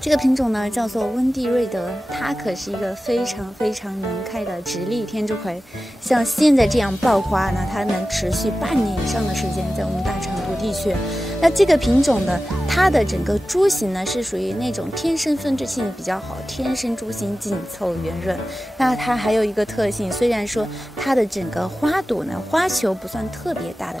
这个品种呢叫做温蒂瑞德，它可是一个非常非常能开的直立天竺葵。像现在这样爆花呢，它能持续半年以上的时间，在我们大成都地区。那这个品种呢它的整个株型呢是属于那种天生分枝性比较好，天生株型紧凑圆润。那它还有一个特性，虽然说它的整个花朵呢花球不算特别大的，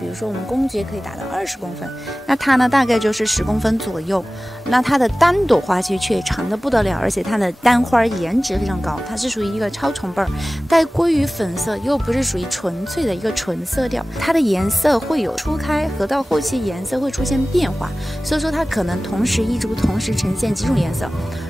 比如说我们公爵可以达到二十公分，那它呢大概就是十公分左右。那它的单朵花期却长的不得了，而且它的单花颜值非常高，它是属于一个超重瓣，带鲑鱼粉色，又不是属于纯粹的一个纯色调，它的颜色会有初开和到后期颜色会出现变化，所以说它可能同时一株同时呈现几种颜色。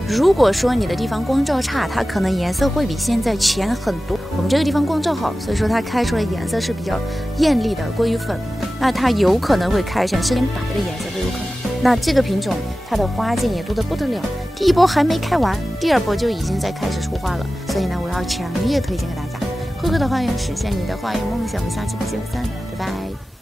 如果说你的地方光照差，它可能颜色会比现在浅很多。我们这个地方光照好，所以说它开出来颜色是比较艳丽的，过于粉，那它有可能会开成是偏白的颜色都有可能。那这个品种，它的花茎也多得不得了。第一波还没开完，第二波就已经在开始出花了。所以呢，我要强烈推荐给大家。慧慧的花园，实现你的花园梦想。我们下期不见不散，拜拜。